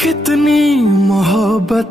कितनी मोहब्बत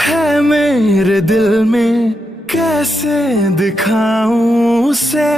है मेरे दिल में, कैसे दिखाऊँ से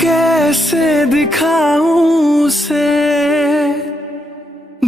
कैसे दिखाऊँ से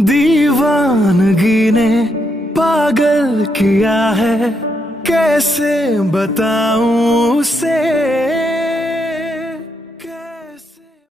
दीवानगी ने पागल किया है, कैसे बताऊँ